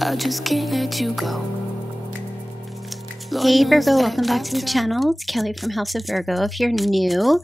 I just can't let you go. Hey Virgo, welcome back to the channel. It's Kelly from House of Virgo. If you're new,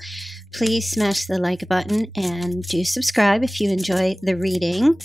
please smash the like button and do subscribe if you enjoy the reading.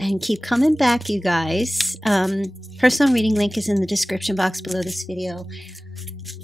And keep coming back, you guys. Um, personal reading link is in the description box below this video.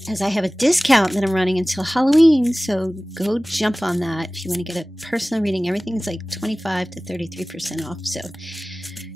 As I have a discount that I'm running until Halloween, so go jump on that if you want to get a personal reading. Everything is like 25 to 33% off. So,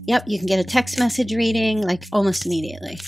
yep, you can get a text message reading like almost immediately.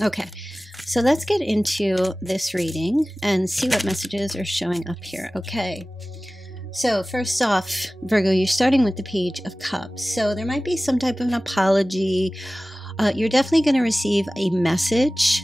Okay. So let's get into this reading and see what messages are showing up here. Okay. So, first off, Virgo, you're starting with the Page of Cups. So, there might be some type of an apology. Uh, you're definitely going to receive a message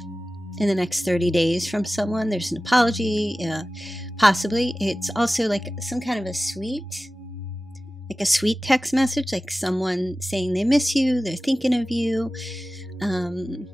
in the next 30 days from someone. There's an apology, uh, possibly. It's also like some kind of a sweet, like a sweet text message, like someone saying they miss you, they're thinking of you. Um,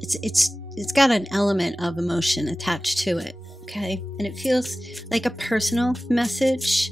it's it's it's got an element of emotion attached to it okay? And it feels like a personal message.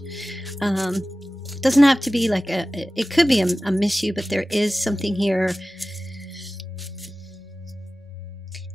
Um it doesn't have to be like a it could be a, a miss you but there is something here.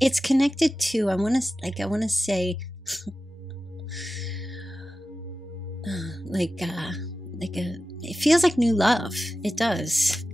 It's connected to i want to like i want to say like uh like a it feels like new love it does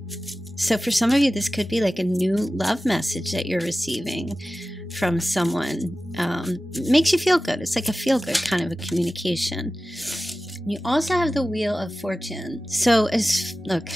so, for some of you, this could be like a new love message that you're receiving from someone. Um, makes you feel good. It's like a feel good kind of a communication. You also have the Wheel of Fortune. So, as look,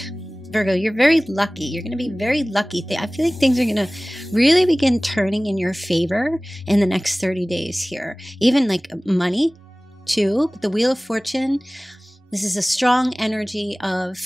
Virgo, you're very lucky. You're going to be very lucky. I feel like things are going to really begin turning in your favor in the next 30 days here. Even like money, too. But the Wheel of Fortune, this is a strong energy of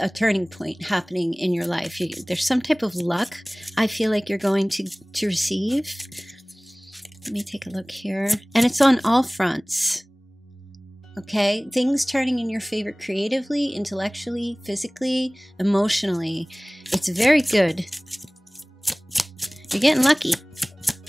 a turning point happening in your life. You, there's some type of luck I feel like you're going to to receive. Let me take a look here. And it's on all fronts. Okay? Things turning in your favor creatively, intellectually, physically, emotionally. It's very good. You're getting lucky.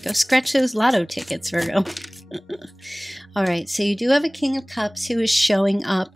Go scratch those lotto tickets, Virgo. all right, so you do have a King of Cups who is showing up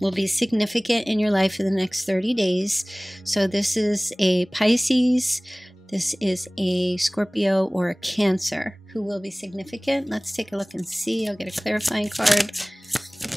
will be significant in your life in the next 30 days. So, this is a Pisces, this is a Scorpio, or a Cancer who will be significant. Let's take a look and see. I'll get a clarifying card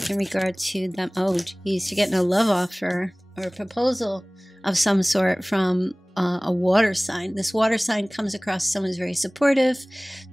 in regard to them. Oh, geez, you're getting a love offer or a proposal of some sort from uh, a water sign. This water sign comes across someone who's very supportive,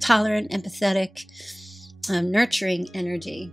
tolerant, empathetic, um, nurturing energy.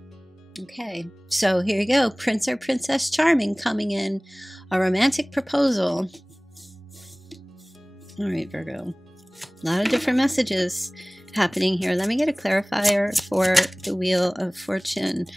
Okay, so here you go Prince or Princess Charming coming in, a romantic proposal. All right, Virgo. A lot of different messages happening here. Let me get a clarifier for the Wheel of Fortune.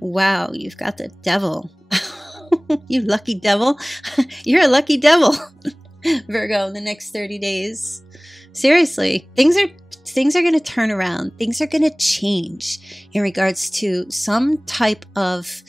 Wow, you've got the devil. you lucky devil. You're a lucky devil, Virgo, in the next 30 days. Seriously, things are things are going to turn around. Things are going to change in regards to some type of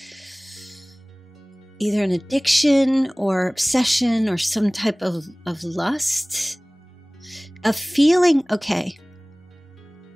either an addiction or obsession or some type of, of lust. A feeling, okay.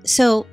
So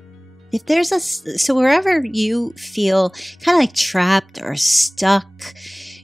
if there's a, so wherever you feel kind of like trapped or stuck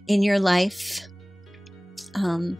in your life, um,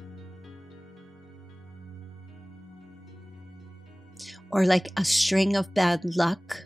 or like a string of bad luck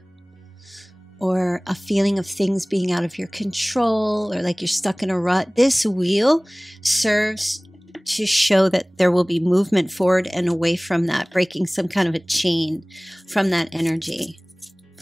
or a feeling of things being out of your control or like you're stuck in a rut, this wheel serves to show that there will be movement forward and away from that, breaking some kind of a chain from that energy.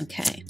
Okay.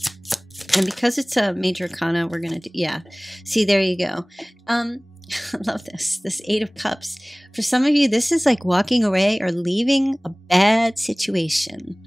And because it's a major arcana, we're going to do, yeah. See, there you go. Um, I love this. This Eight of Cups. For some of you, this is like walking away or leaving a bad situation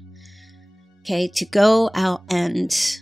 okay, to go out and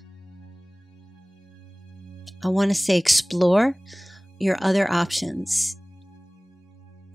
I want to say explore your other options.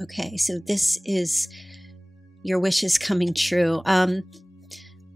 Okay, so this is your wishes coming true. Um,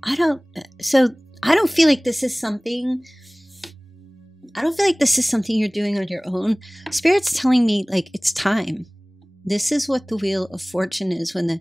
I don't, so I don't feel like this is something, I don't feel like this is something you're doing on your own. Spirit's telling me like it's time. This is what the wheel of fortune is when the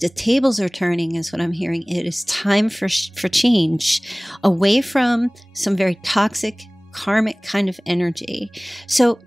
the tables are turning is what I'm hearing. It is time for for change away from some very toxic karmic kind of energy. So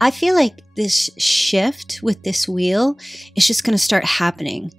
I feel like this shift with this wheel is just going to start happening.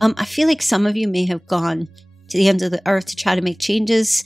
Um, I feel like some of you may have gone to the ends of the earth to try to make changes,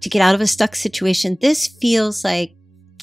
to get out of a stuck situation. This feels like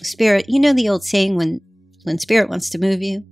spirit. You know the old saying when when spirit wants to move you,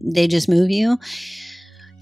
they just move you.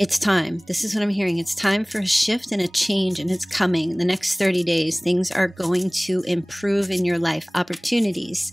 It's time. This is what I'm hearing. It's time for a shift and a change, and it's coming. The next 30 days, things are going to improve in your life. Opportunities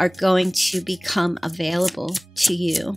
are going to become available to you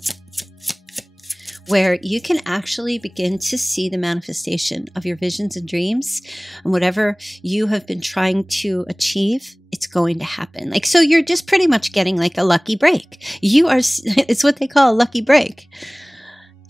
where you can actually begin to see the manifestation of your visions and dreams and whatever you have been trying to achieve it's going to happen like so you're just pretty much getting like a lucky break you are it's what they call a lucky break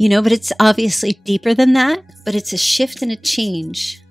you know but it's obviously deeper than that but it's a shift and a change.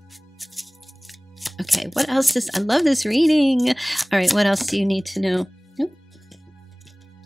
Okay what else does i love this reading. All right what else do you need to know?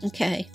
Okay.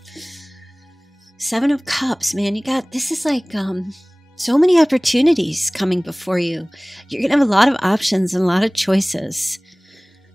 Seven of Cups, man, you got this is like um so many opportunities coming before you. You're gonna have a lot of options and a lot of choices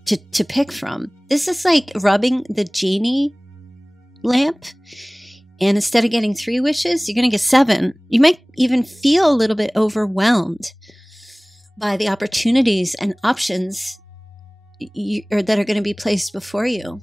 to to pick from. This is like rubbing the genie lamp, and instead of getting three wishes, you're gonna get seven. You might even feel a little bit overwhelmed by the opportunities and options you, or that are going to be placed before you.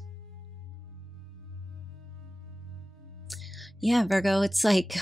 Yeah, Virgo, it's like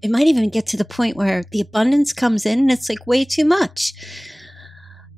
it might even get to the point where the abundance comes in and it's like way too much.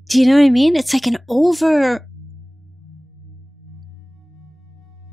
Do you know what I mean? It's like an over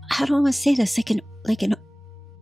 how do I want to say this? Like an like an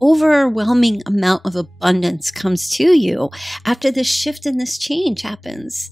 overwhelming amount of abundance comes to you after this shift and this change happens.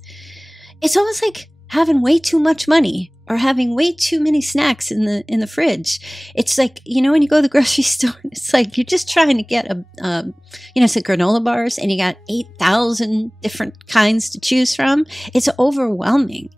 It's almost like having way too much money or having way too many snacks in the in the fridge. It's like you know when you go to the grocery store, it's like you're just trying to get a um, you know some granola bars, and you got eight thousand different kinds to choose from. It's overwhelming.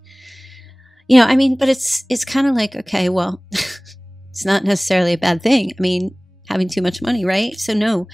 You know, I mean, but it's it's kind of like okay, well, it's not necessarily a bad thing. I mean, having too much money, right? So no,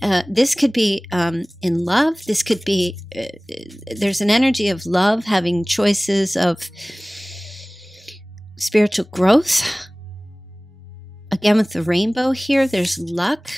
uh, this could be um, in love. This could be uh, there's an energy of love, having choices of spiritual growth. Again, with the rainbow here, there's luck.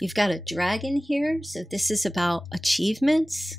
You've got a dragon here, so this is about achievements.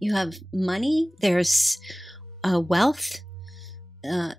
You have money, there's uh, wealth. Uh,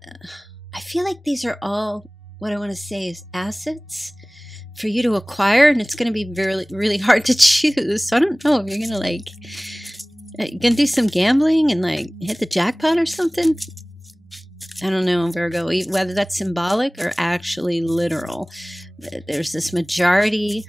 I feel like these are all what I want to say is assets for you to acquire, and it's going to be really, really hard to choose. So I don't know if you're going to like, uh, you're going to do some gambling and like hit the jackpot or something. I don't know, Virgo, whether that's symbolic or actually literal. There's this majority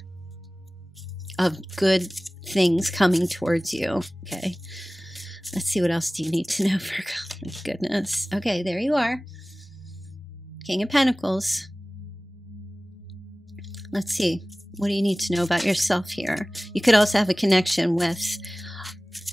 of good things coming towards you. Okay. Let's see what else do you need to know, Virgo. My goodness. Okay, there you are. King of Pentacles. Let's see. What do you need to know about yourself here? You could also have a connection with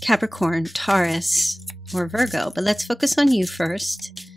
Capricorn, Taurus, or Virgo, but let's focus on you first.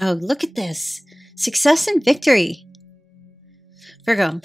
Oh, look at this. Success and victory. Virgo.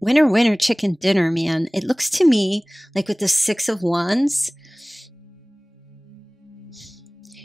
Winner, winner, chicken dinner, man. It looks to me like with the Six of Wands,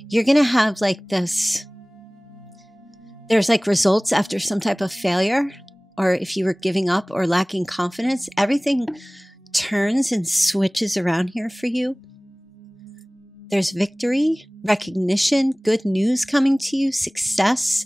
you're going to have like this. There's like results after some type of failure, or if you were giving up or lacking confidence, everything turns and switches around here for you. There's victory, recognition, good news coming to you, success,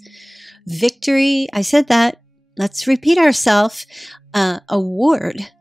victory. I said that. Let's repeat ourselves. Uh, award,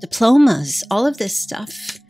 diplomas, all of this stuff.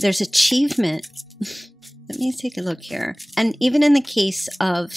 There's achievement. Let me take a look here. And even in the case of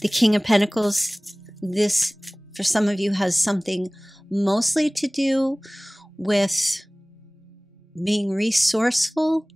the King of Pentacles, this, for some of you, has something mostly to do with being resourceful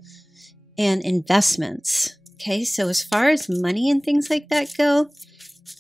and investments. Okay, so as far as money and things like that go,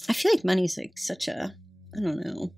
I feel like money's like such a, I don't know,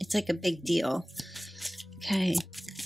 it's like a big deal. Okay,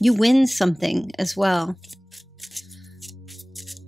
you win something as well.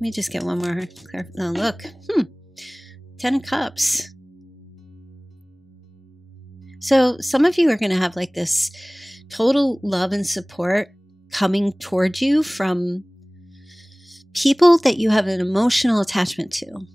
Let me just get one more. No, look, hmm, Ten of Cups. So some of you are going to have like this total love and support coming towards you from people that you have an emotional attachment to.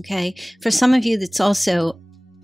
Okay. For some of you, that's also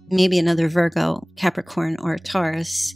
maybe another Virgo, Capricorn, or Taurus.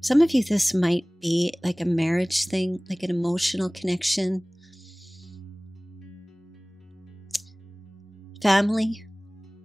Some of you, this might be like a marriage thing, like an emotional connection. Family,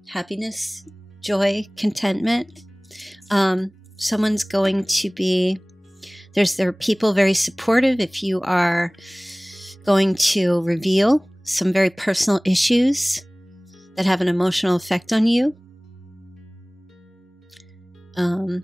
happiness, joy, contentment. Um, someone's going to be there's there are people very supportive if you are going to reveal some very personal issues that have an emotional effect on you. Um,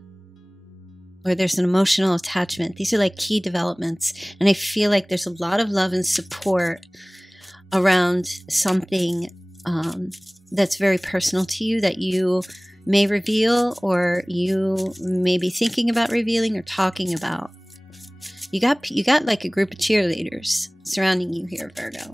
or there's an emotional attachment. These are like key developments. And I feel like there's a lot of love and support around something um, that's very personal to you that you may reveal or you may be thinking about revealing or talking about. You got you got like a group of cheerleaders surrounding you here, Virgo.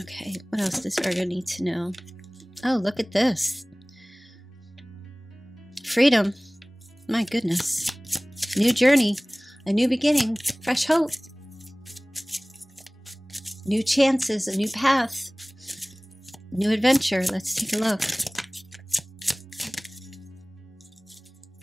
Okay, what else does Virgo need to know? Oh, look at this. Freedom. My goodness. New journey, a new beginning, fresh hope. New chances, a new path, new adventure. Let's take a look.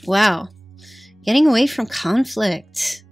Wow. Getting away from conflict.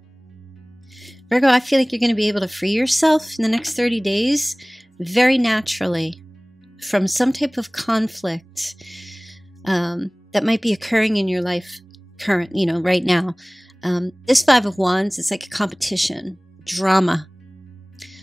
Virgo, I feel like you're going to be able to free yourself in the next 30 days very naturally from some type of conflict um, that might be occurring in your life current, you know, right now. Um, this Five of Wands is like a competition, drama.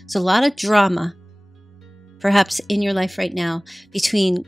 It's a lot of drama, perhaps in your life right now, between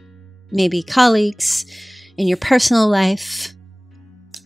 maybe colleagues, in your personal life,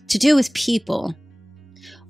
to do with people,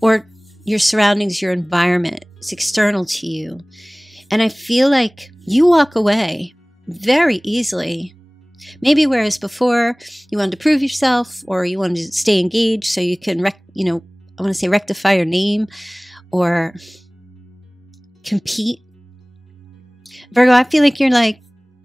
or your surroundings, your environment. It's external to you. And I feel like you walk away very easily. Maybe whereas before you wanted to prove yourself or you wanted to stay engaged so you can, rec- you know, I want to say rectify your name or compete. Virgo, I feel like you're like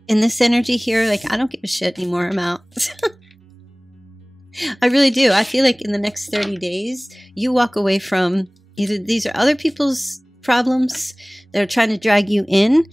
in this energy here, like I don't give a shit anymore. I'm out. I really do. I feel like in the next 30 days, you walk away from either these are other people's problems that are trying to drag you in,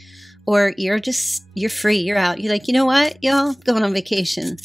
or you're just you're free, you're out. You're like, you know what, y'all, going on vacation.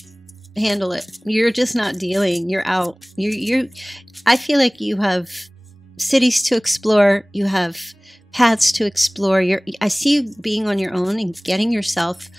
Handle it. You're just not dealing. You're out. You're you're I feel like you have cities to explore, you have paths to explore. You're I see you being on your own and getting yourself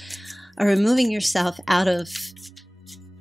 or removing yourself out of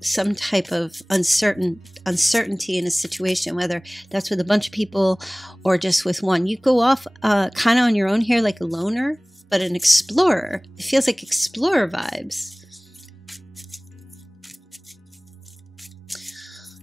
some type of uncertain uncertainty in a situation, whether that's with a bunch of people or just with one. You go off uh, kind of on your own here, like a loner, but an explorer. It feels like explorer vibes.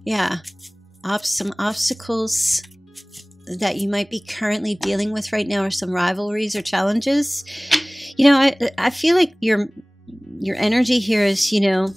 Yeah, Ob- some obstacles that you might be currently dealing with right now, or some rivalries or challenges. You know, I I feel like your your energy here is, you know,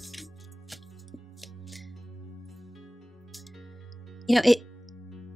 you know, it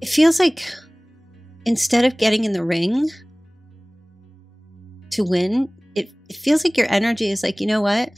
it feels like instead of getting in the ring to win, it, it feels like your energy is like, you know what?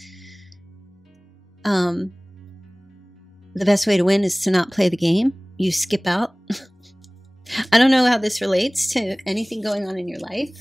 Um the best way to win is to not play the game. You skip out. I don't know how this relates to anything going on in your life,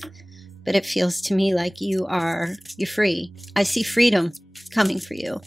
but it feels to me like you are you're free. I see freedom coming for you.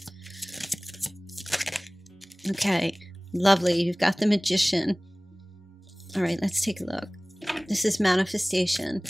Okay. Lovely. You've got the magician. All right, let's take a look. This is manifestation.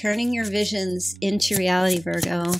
Turning your visions into reality, Virgo.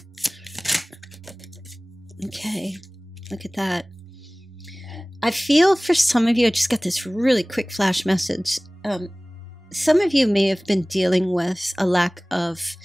Okay, look at that. I feel for some of you, I just got this really quick flash message. Um, some of you may have been dealing with a lack of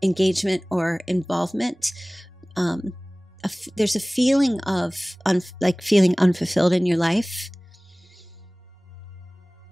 engagement or involvement. Um, there's a feeling of like feeling unfulfilled in your life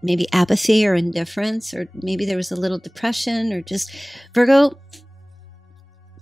maybe apathy or indifference or maybe there was a little depression or just virgo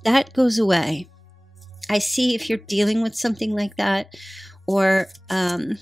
that goes away i see if you're dealing with something like that or um,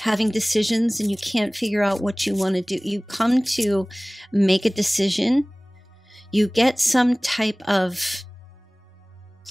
having decisions and you can't figure out what you want to do you come to make a decision you get some type of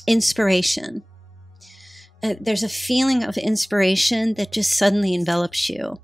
inspiration uh, there's a feeling of inspiration that just suddenly envelops you.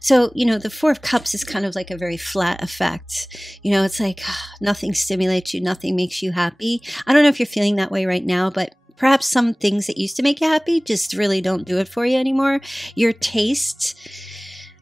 So, you know, the Four of Cups is kind of like a very flat effect. You know, it's like ah, nothing stimulates you, nothing makes you happy. I don't know if you're feeling that way right now, but perhaps some things that used to make you happy just really don't do it for you anymore. Your taste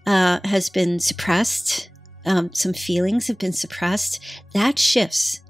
uh, has been suppressed, um, some feelings have been suppressed. That shifts.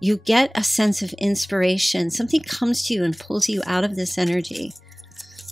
You get a sense of inspiration. Something comes to you and pulls you out of this energy,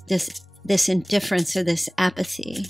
this this indifference or this apathy.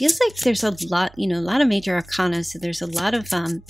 Feels like there's a lot, you know, a lot of major arcana. So there's a lot of um,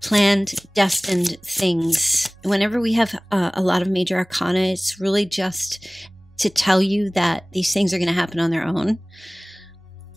planned, destined things. Whenever we have uh, a lot of major arcana, it's really just to tell you that these things are going to happen on their own.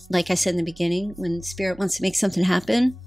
Like I said in the beginning, when spirit wants to make something happen,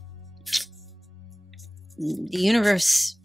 the universe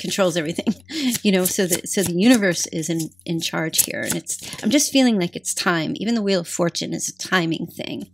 controls everything you know so the so the universe is in in charge here and it's i'm just feeling like it's time even the wheel of fortune is a timing thing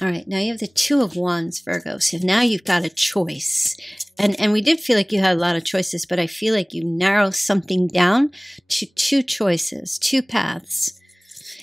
all right, now you have the two of wands, Virgo. So now you've got a choice. And and we did feel like you had a lot of choices, but I feel like you narrow something down to two choices, two paths.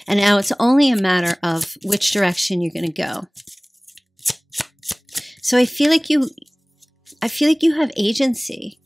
And now it's only a matter of which direction you're going to go. So I feel like you I feel like you have agency.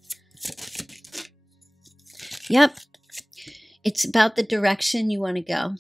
Yep. It's about the direction you want to go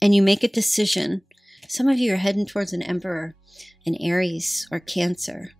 and you make a decision. Some of you are heading towards an emperor, an Aries, or Cancer.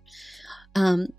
Um,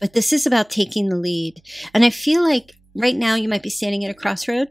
but this is about taking the lead. And I feel like right now you might be standing at a crossroad.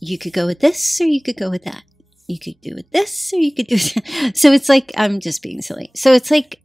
You could go with this or you could go with that. You could do with this or you could do that. So it's like, I'm just being silly. So it's like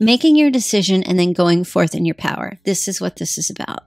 making your decision and then going forth in your power. This is what this is about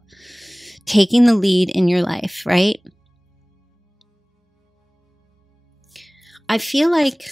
taking the lead in your life, right? I feel like,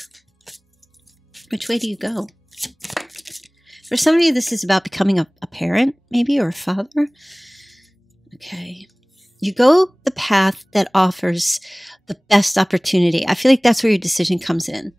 which way do you go? For some of you, this is about becoming a, a parent, maybe, or a father. Okay. You go the path that offers the best opportunity. I feel like that's where your decision comes in.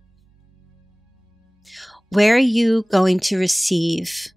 Where are you going to receive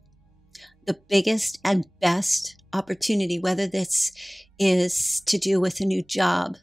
the biggest and best opportunity, whether this is to do with a new job,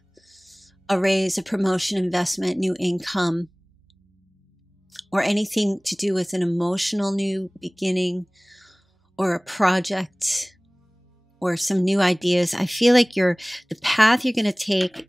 a raise, a promotion, investment, new income, or anything to do with an emotional new beginning or a project or some new ideas. I feel like you're the path you're going to take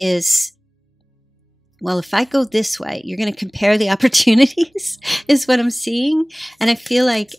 is well, if I go this way, you're going to compare the opportunities, is what I'm seeing. And I feel like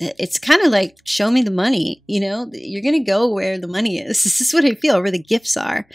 it's kind of like show me the money you know? You're gonna go where the money is. This is what i feel where the gifts are.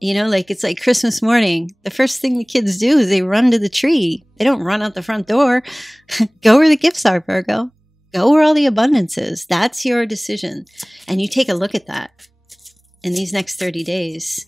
You know like it's like christmas morning. The first thing the kids do is they run to the tree. They don't run out the front door. Go where the gifts are virgo. Go where all the abundance is. That's your decision. And you take a look at that in these next 30 days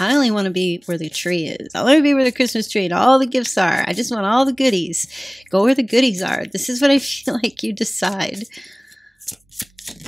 I only want to be where the tree is. I want to be where the Christmas tree and all the gifts are. I just want all the goodies. Go where the goodies are. This is what I feel like you decide.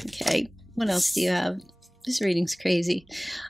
Okay, what else do you have? This reading's crazy.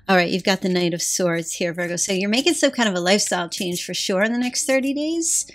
All right, you've got the Knight of Swords here, Virgo. So you're making some kind of a lifestyle change for sure in the next 30 days.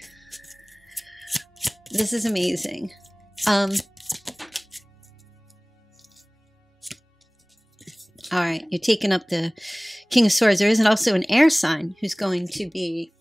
This is amazing. Um, all right, you're taking up the King of Swords, there is also an air sign who's going to be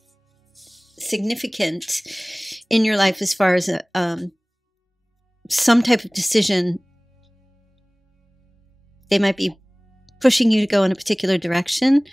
significant in your life as far as a, um, some type of decision. They might be pushing you to go in a particular direction,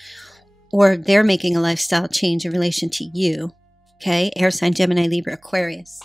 or they're making a lifestyle change in relation to you. Okay, air sign Gemini, Libra, Aquarius.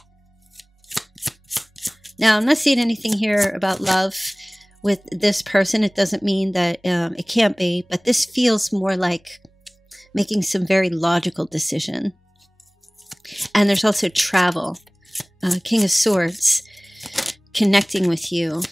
Now, I'm not seeing anything here about love with this person. It doesn't mean that um, it can't be, but this feels more like making some very logical decision. And there's also travel. Uh, King of Swords connecting with you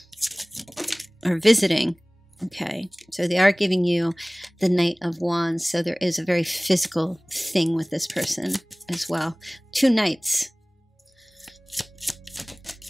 or visiting. Okay, so they are giving you the Knight of Wands. So there is a very physical thing with this person as well. Two knights.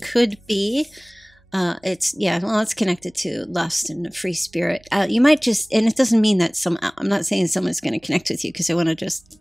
Could be uh, it's yeah well it's connected to lust and free spirit uh, you might just and it doesn't mean that some i'm not saying someone's going to connect with you because i want to just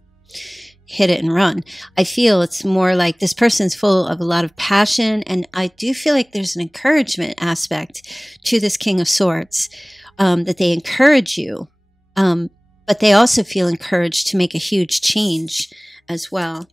hit it and run. I feel it's more like this person's full of a lot of passion. And I do feel like there's an encouragement aspect to this King of Swords, um, that they encourage you. Um, but they also feel encouraged to make a huge change as well.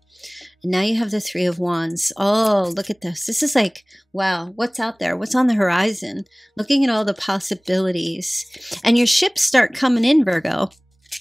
And now you have the Three of Wands. Oh, look at this. This is like, wow, what's out there? What's on the horizon? Looking at all the possibilities. And your ships start coming in, Virgo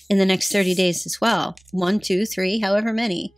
in the next 30 days as well. One, two, three, however many.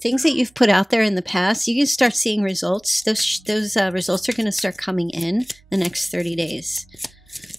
Things that you've put out there in the past, you can start seeing results. Those, those uh, results are going to start coming in the next 30 days.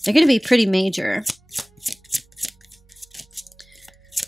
They're going to be pretty major.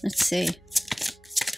Let's see.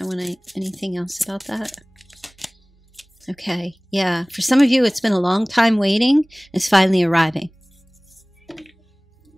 I want to, anything else about that? Okay. Yeah. For some of you, it's been a long time waiting. It's finally arriving.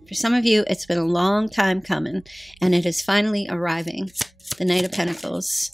For some of you, it's been a long time coming, and it is finally arriving. The Knight of Pentacles.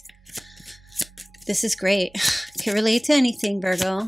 This is great. Can relate to anything, Virgo.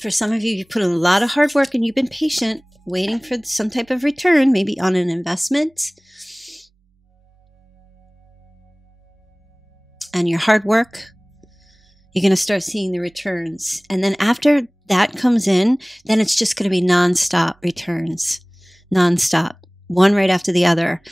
For some of you, you put in a lot of hard work and you've been patient, waiting for some type of return, maybe on an investment. And your hard work, you're going to start seeing the returns. And then after that comes in, then it's just going to be nonstop returns, nonstop, one right after the other.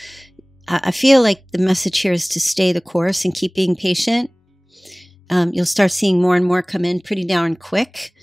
I feel like the message here is to stay the course and keep being patient. Um, you'll start seeing more and more come in pretty darn quick.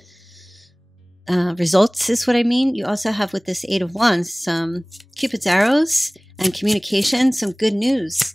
Uh, results is what I mean. You also have with this Eight of Wands some Cupid's arrows and communication, some good news.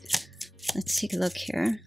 Let's take a look here.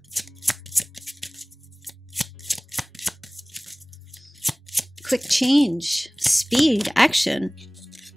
Quick change, speed, action.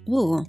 Ooh.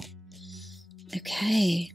Okay.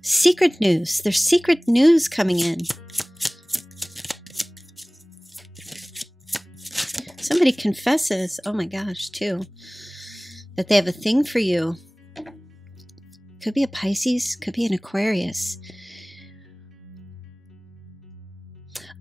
Secret news. There's secret news coming in. Somebody confesses, oh my gosh, too, that they have a thing for you. Could be a Pisces, could be an Aquarius.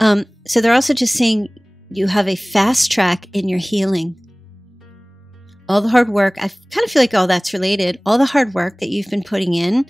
Um, so they're also just saying you have a fast track in your healing. All the hard work, I kind of feel like all that's related. All the hard work that you've been putting in,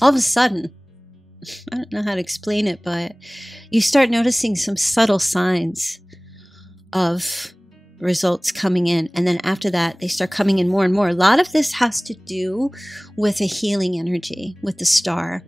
all of a sudden, I don't know how to explain it, but you start noticing some subtle signs of results coming in. And then after that, they start coming in more and more. A lot of this has to do with a healing energy, with the star.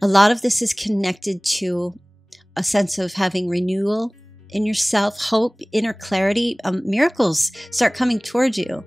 A lot of this is connected to a sense of having renewal in yourself, hope, inner clarity, um, miracles start coming towards you.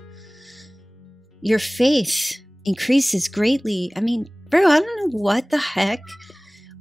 Your faith increases greatly. I mean, bro, I don't know what the heck.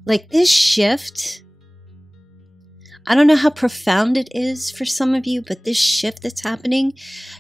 Like this shift, I don't know how profound it is for some of you, but this shift that's happening,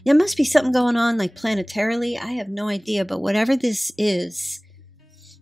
there must be something going on like planetarily. I have no idea, but whatever this is,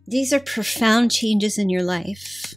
these are profound changes in your life.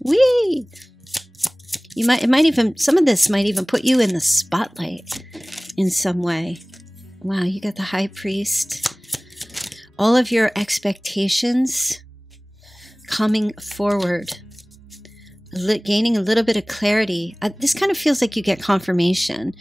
Wee! You might, it might even, some of this might even put you in the spotlight in some way. Wow, you got the high priest. All of your expectations coming forward, gaining a little bit of clarity. Uh, this kind of feels like you get confirmation.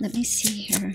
Let me see here.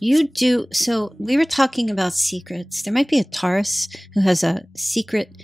You do. So we were talking about secrets. There might be a Taurus who has a secret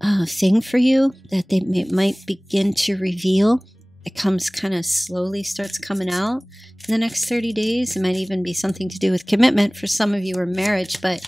uh, thing for you that they may, might begin to reveal. It comes kind of slowly, starts coming out in the next 30 days. It might even be something to do with commitment for some of you or marriage. But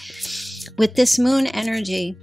with this moon energy,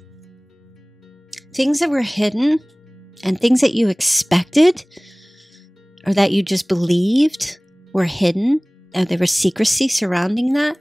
things that were hidden and things that you expected or that you just believed were hidden uh, there was secrecy surrounding that.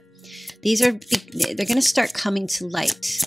These are, they're going to start coming to light.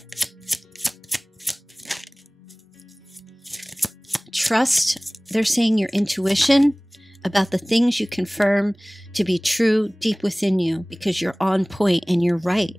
Trust, they're saying your intuition about the things you confirm to be true deep within you because you're on point and you're right.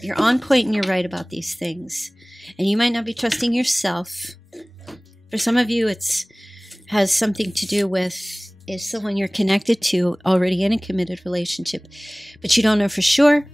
You're on point and you're right about these things. And you might not be trusting yourself. For some of you, it's has something to do with is someone you're connected to already in a committed relationship, but you don't know for sure.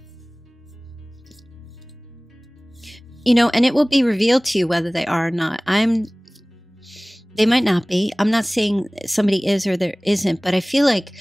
You know, and it will be revealed to you whether they are or not. I'm they might not be. I'm not saying somebody is or there isn't, but I feel like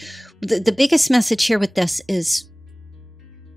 the, the biggest message here with this is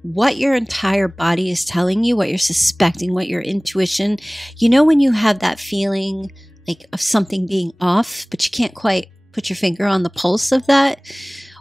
what your entire body is telling you, what you're suspecting, what your intuition. You know, when you have that feeling like of something being off, but you can't quite put your finger on the pulse of that.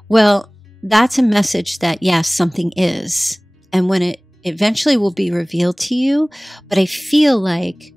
Well, that's a message that yes, something is. And when it eventually will be revealed to you, but I feel like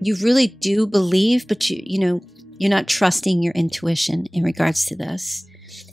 you really do believe, but you, you know, you're not trusting your intuition in regards to this.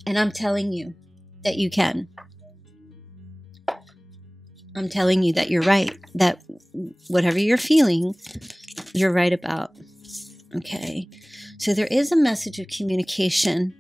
And I'm telling you that you can. I'm telling you that you're right, that whatever you're feeling, you're right about. Okay. So there is a message of communication.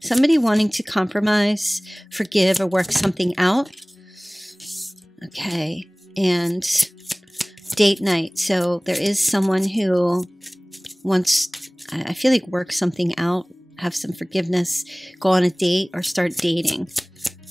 Somebody wanting to compromise, forgive, or work something out. Okay. And date night. So there is someone who wants, I feel like, work something out, have some forgiveness, go on a date, or start dating.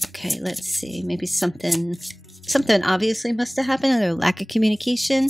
Okay, let's see. Maybe something, something obviously must have happened, or lack of communication.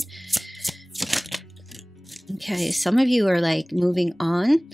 Okay, some of you are like moving on,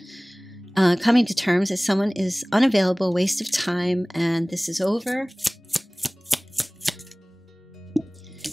uh, coming to terms that someone is unavailable, waste of time, and this is over.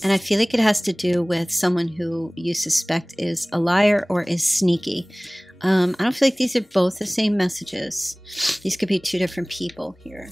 And I feel like it has to do with someone who you suspect is a liar or is sneaky. Um, I don't feel like these are both the same messages. These could be two different people here.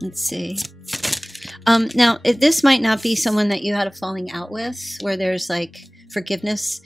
Let's see. Um, now, this might not be someone that you had a falling out with, where there's like forgiveness,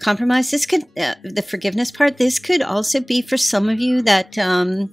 compromise. This could, uh, the forgiveness part, this could also be for some of you that um,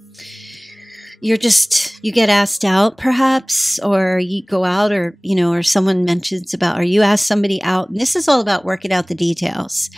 you're just, you get asked out perhaps, or you go out, or, you know, or someone mentions about, or you ask somebody out. And this is all about working out the details.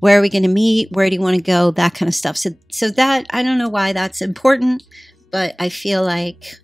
Where are we going to meet? Where do you want to go? That kind of stuff. So, so that, I don't know why that's important, but I feel like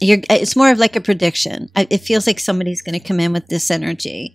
you're it's more of like a prediction. It feels like somebody's going to come in with this energy.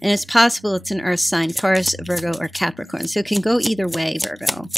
And it's possible it's an earth sign taurus virgo or capricorn. So it can go either way virgo.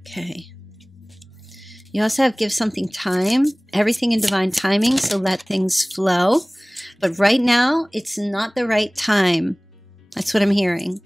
Okay. You also have give something time everything in divine timing so let things flow. But right now it's not the right time. That's what i'm hearing.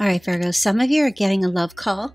All right virgo some of you are getting a love call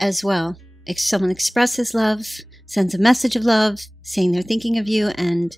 as well someone expresses love, sends a message of love, saying they're thinking of you, and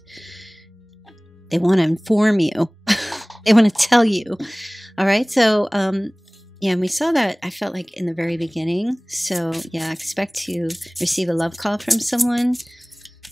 they want to inform you. they want to tell you. All right. So, um, yeah, and we saw that I felt like in the very beginning. So, yeah, expect to receive a love call from someone.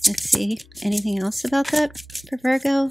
Let's see. Anything else about that for Virgo?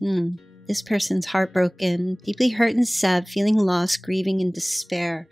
Hmm. This person's heartbroken, deeply hurt and sad, feeling lost, grieving, and despair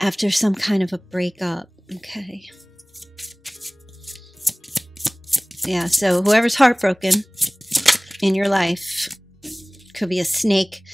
after some kind of a breakup. Okay. Yeah, so whoever's heartbroken in your life could be a snake.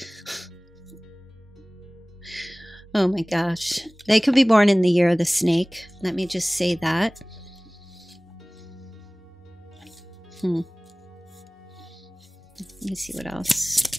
Oh my gosh. They could be born in the year of the snake. Let me just say that. Hmm. Let me see what else.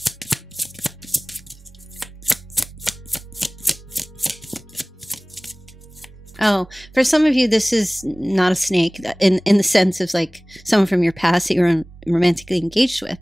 Oh, for some of you, this is not a snake in, in the sense of like someone from your past that you're romantically engaged with.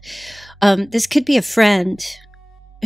Um, this could be a friend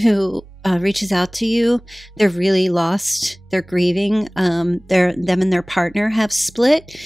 who uh, reaches out to you. They're really lost. They're grieving. Um, they're, them and their partner have split.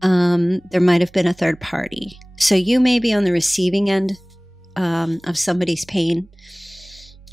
Um, there might have been a third party. So you may be on the receiving end um, of somebody's pain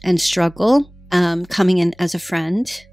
and struggle um, coming in as a friend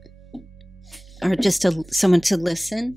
or just a, someone to listen.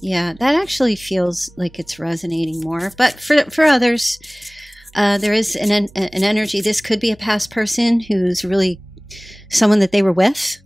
Yeah, that actually feels like it's resonating more. But for, for others, uh, there is an, an energy. This could be a past person who's really someone that they were with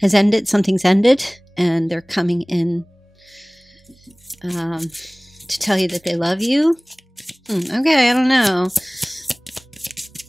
has ended, something's ended, and they're coming in um, to tell you that they love you? Hmm, okay, I don't know.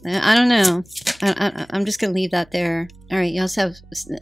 I don't know. I, am just going to leave that there. All right, you also have,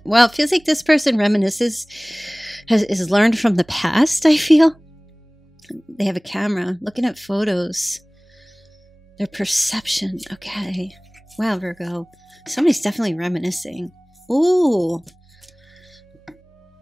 well, it feels like this person reminisces, has, has learned from the past, I feel. They have a camera looking at photos. Their perception. Okay. Wow, Virgo. Somebody's definitely reminiscing. Ooh.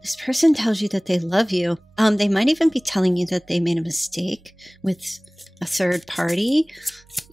This person tells you that they love you. Um, they might even be telling you that they made a mistake with a third party.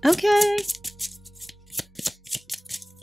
Okay.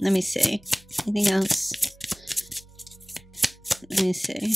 Let me see. Anything else? Let me see.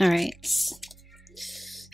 All right.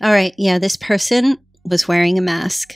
All right. Yeah, this person was wearing a mask,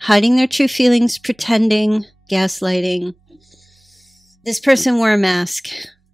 hiding their true feelings, pretending, gaslighting. This person wore a mask.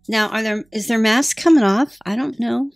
Now, are there is their mask coming off? I don't know.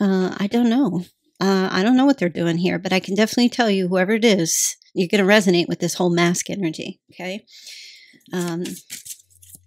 Uh, I don't know. Uh, I don't know what they're doing here, but I can definitely tell you, whoever it is, you're going to resonate with this whole mask energy. Okay. Um,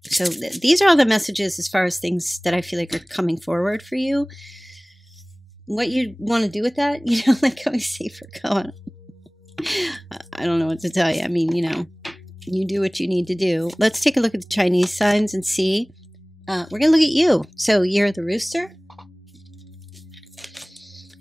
so th- these are all the messages as far as things that I feel like are coming forward for you. What you want to do with that, you know, like say for going. I don't know what to tell you. I mean, you know, you do what you need to do. Let's take a look at the Chinese signs and see. Uh, we're going to look at you. So, year of the rooster,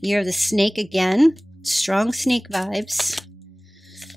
year of the snake again, strong snake vibes,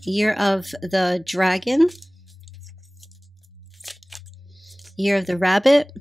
year of the dragon, year of the rabbit.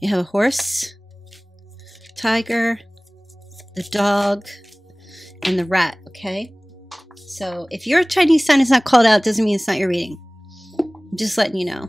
You have a horse, tiger, the dog, and the rat, okay? So if your Chinese sign is not called out, doesn't mean it's not your reading. I'm just letting you know.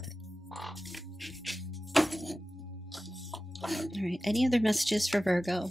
Right, any other messages for Virgo?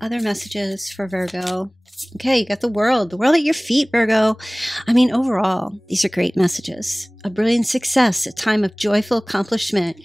Other messages for Virgo. Okay, you got the world, the world at your feet, Virgo. I mean, overall, these are great messages. A brilliant success, a time of joyful accomplishment,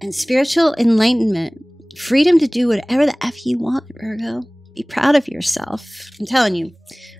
and spiritual enlightenment. Freedom to do whatever the F you want, Virgo. Be proud of yourself. I'm telling you,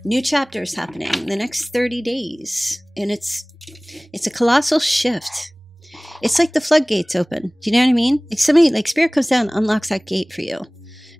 new chapters happening in the next 30 days. And it's it's a colossal shift. It's like the floodgates open. Do you know what I mean? Like somebody like spirit comes down and unlocks that gate for you.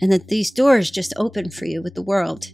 And that these doors just open for you with the world.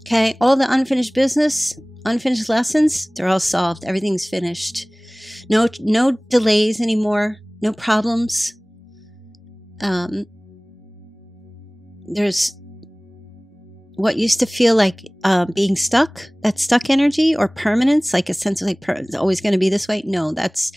Okay, all the unfinished business, unfinished lessons, they're all solved. Everything's finished. No no delays anymore, no problems. Um there's what used to feel like um, being stuck that stuck energy or permanence like a sense of like per- it's always going to be this way? No that's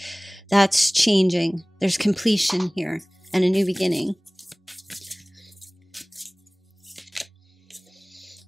that's changing. There's completion here and a new beginning.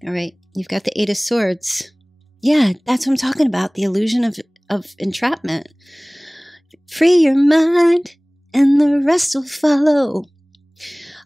All right you've got the eight of swords. Yeah that's what i'm talking about the illusion of of entrapment. Free your mind and the rest will follow.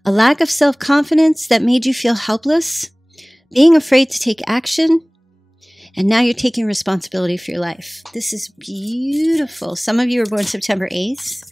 A lack of self confidence that made you feel helpless, being afraid to take action, and now you're taking responsibility for your life. This is beautiful. Some of you were born September 8th,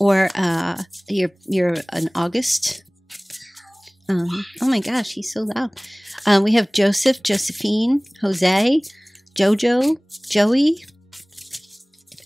or uh, you're, you're an August. Um, oh my gosh, he's so loud. Um, we have Joseph, Josephine, Jose, Jojo, Joey.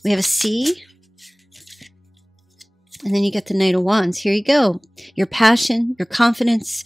We have a C, and then you get the Knight of Wands. Here you go. Your passion, your confidence,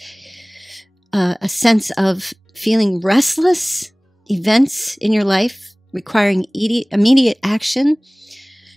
uh, a sense of feeling restless, events in your life requiring immediate action,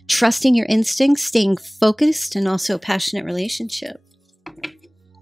trusting your instincts, staying focused, and also a passionate relationship,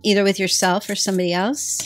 either with yourself or somebody else.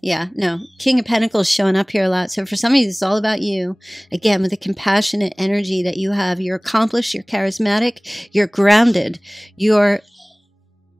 Yeah, no. King of Pentacles showing up here a lot. So for some of you, it's all about you. Again, with the compassionate energy that you have, you're accomplished, you're charismatic, you're grounded, you're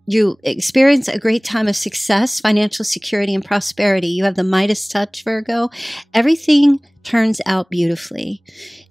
you experience a great time of success, financial security, and prosperity. You have the Midas touch, Virgo. Everything turns out beautifully.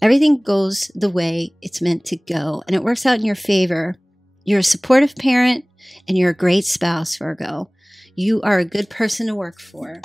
Everything goes the way it's meant to go, and it works out in your favor. You're a supportive parent, and you're a great spouse, Virgo. You are a good person to work for.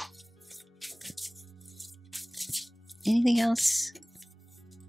Anything else?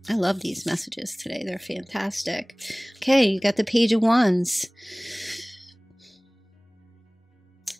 I love these messages today. They're fantastic. Okay, you got the Page of Wands.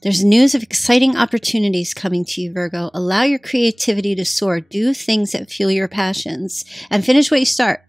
There's news of exciting opportunities coming to you, Virgo. Allow your creativity to soar. Do things that fuel your passions and finish what you start.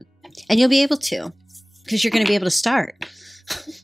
And you'll be able to because you're going to be able to start.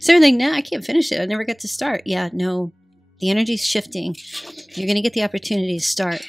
So like, nah, I can't finish it. I never get to start. Yeah, no. The energy's shifting. You're going to get the opportunity to start.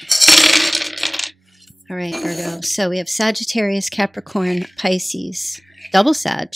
All right, Virgo. So we have Sagittarius, Capricorn, Pisces. Double Sag.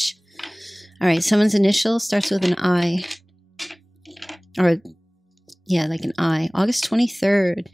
All right, someone's initial starts with an I. Or, yeah, like an I. August 23rd.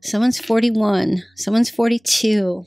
Someone's 41. Someone's 42.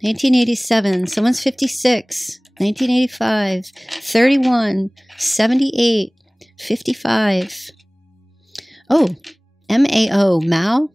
1987. Someone's 56. 1985. 31. 78. 55. Oh, M-A-O. Mao?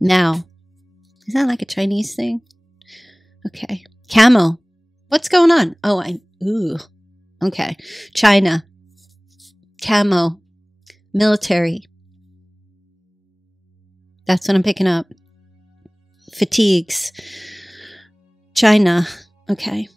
Mao. Is that like a Chinese thing? Okay. Camo. What's going on? Oh, I. Ooh. Okay. China. Camo. Military. That's what I'm picking up. Fatigues. China. Okay.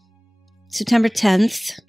September 10th.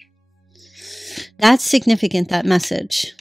That's significant, that message.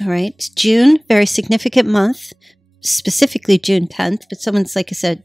All right. June, very significant month, specifically June 10th, but someone's, like I said,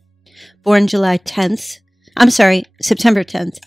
born July 10th. I'm sorry, September 10th.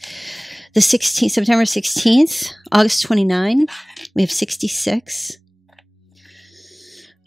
The 16th, September 16th, August 29, we have 66,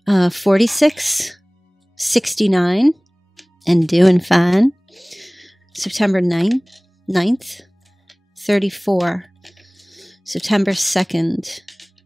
uh, 46, 69, and doing fine. September 9th, 9th, 34, September 2nd.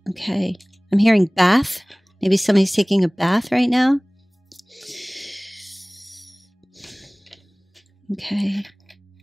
Okay. I'm hearing bath. Maybe somebody's taking a bath right now. Okay.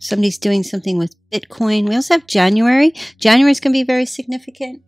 Somebody's doing something with Bitcoin. We also have January. January is going to be very significant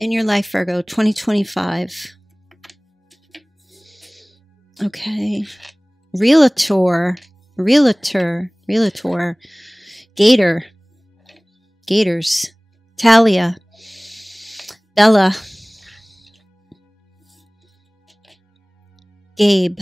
in your life, Virgo, 2025. Okay. Realtor, realtor, realtor, gator, gators, Talia, Bella, Gabe,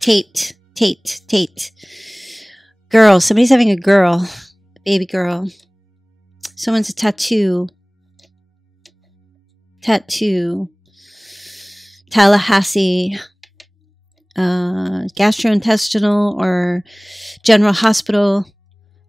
Tate, Tate, Tate. Girl, somebody's having a girl, a baby girl. Someone's a tattoo. Tattoo. Tallahassee. Uh, gastrointestinal or general hospital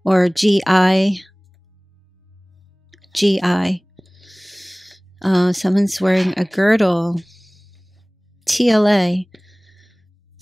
or GI. GI. Uh, someone's wearing a girdle. TLA.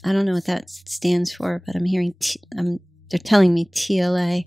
I don't know what that stands for, but I'm hearing, I'm, they're telling me TLA.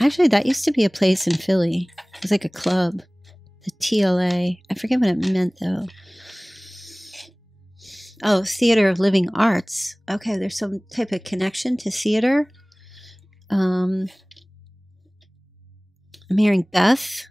Actually, that used to be a place in Philly. It was like a club. The TLA. I forget what it meant though. Oh, Theater of Living Arts. Okay, there's some type of connection to theater. Um, I'm hearing Beth,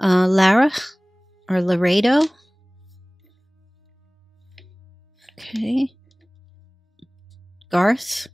uh, Lara, or Laredo. Okay. Garth.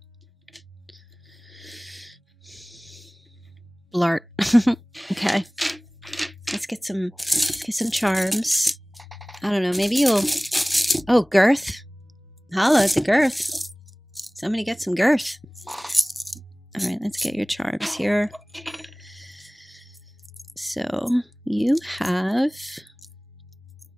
Blart. okay. Let's get some get some charms. I don't know, maybe you'll Oh, girth. Holla at the girth. Somebody get some girth. All right, let's get your charms here. So you have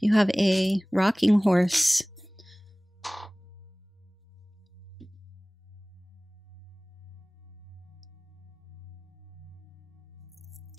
you have a rocking horse.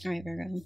All right, Virgo.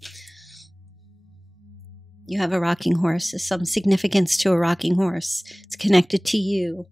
You have a rocking horse. There's some significance to a rocking horse. It's connected to you.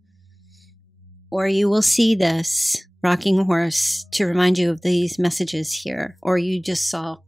Or you will see this rocking horse to remind you of these messages here. Or you just saw,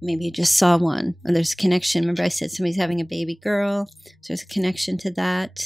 maybe you just saw one. Or there's a connection. Remember, I said somebody's having a baby girl. So there's a connection to that.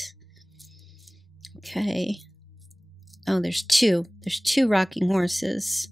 Okay. Oh, there's two. There's two rocking horses.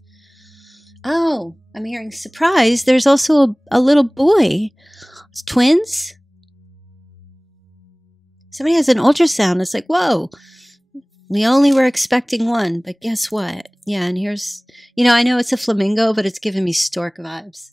Oh, I'm hearing surprise. There's also a, a little boy. It's twins. Somebody has an ultrasound. It's like, whoa, we only were expecting one, but guess what? Yeah, and here's, you know, I know it's a flamingo, but it's giving me stork vibes.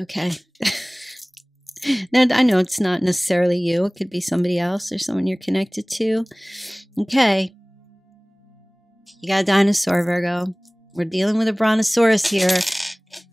Okay. now, I know it's not necessarily you. It could be somebody else or someone you're connected to. Okay. You got a dinosaur, Virgo. We're dealing with a brontosaurus here.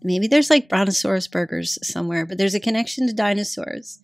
Maybe there's like brontosaurus burgers somewhere, but there's a connection to dinosaurs.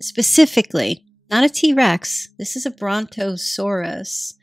Specifically, not a T Rex. This is a brontosaurus.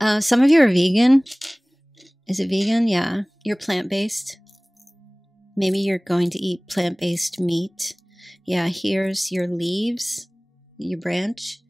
Uh, some of you are vegan. Is it vegan? Yeah. You're plant based. Maybe you're going to eat plant based meat. Yeah, here's your leaves, your branch.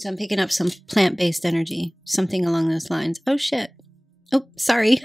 So I'm picking up some plant based energy, something along those lines. Oh shit. Oh, sorry.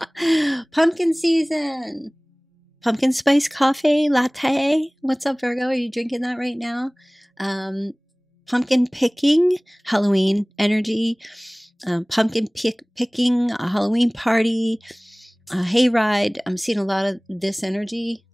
Pumpkin season. pumpkin spice coffee latte. What's up, Virgo? Are you drinking that right now? Um, pumpkin picking, Halloween energy, um, pumpkin pick, picking, a Halloween party, a hayride. I'm seeing a lot of this energy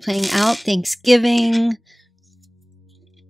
playing out. Thanksgiving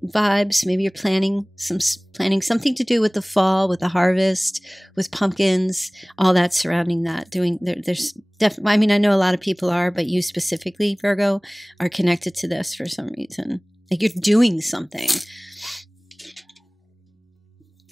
vibes. Maybe you're planning some planning something to do with the fall, with the harvest, with pumpkins, all that surrounding that. Doing there, there's definitely. I mean, I know a lot of people are, but you specifically, Virgo, are connected to this for some reason. Like you're doing something.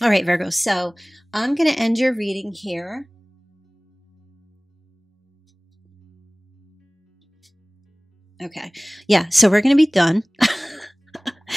All right, Virgo. So I'm going to end your reading here. Okay. Yeah. So we're going to be done.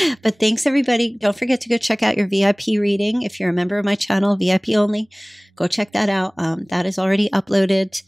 but thanks, everybody. Don't forget to go check out your VIP reading. If you're a member of my channel, VIP only, go check that out. Um, that is already uploaded.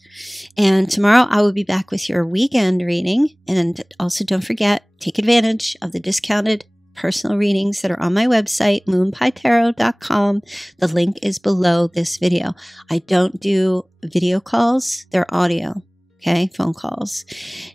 And tomorrow I will be back with your weekend reading. And also, don't forget, take advantage of the discounted personal readings that are on my website, moonpietarot.com. The link is below this video. I don't do video calls, they're audio. Okay, phone calls.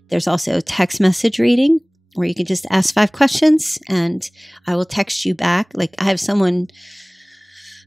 There's also text message reading where you can just ask five questions and I will text you back. Like I have someone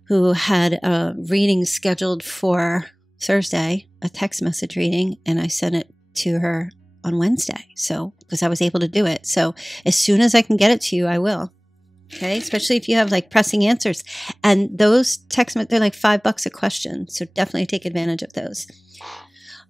who had a reading scheduled for Thursday, a text message reading, and I sent it to her on Wednesday. So, because I was able to do it. So, as soon as I can get it to you, I will. Okay. Especially if you have like pressing answers. And those text, they're like five bucks a question. So, definitely take advantage of those.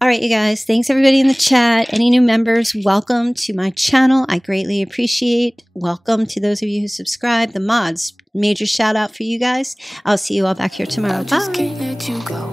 All right, you guys. Thanks everybody in the chat. Any new members, welcome to my channel. I greatly appreciate. Welcome to those of you who subscribe. The mods, major shout out for you guys. I'll see you all back here tomorrow. I just can't let you go.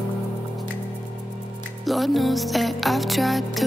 Lord knows that I've tried to.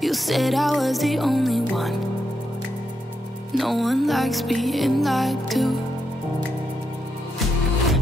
You said I was the only one. No one likes being lied to.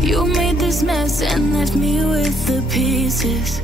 You made this mess and left me with the pieces.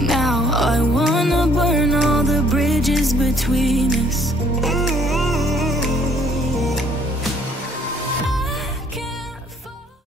Now I wanna burn all the bridges between us.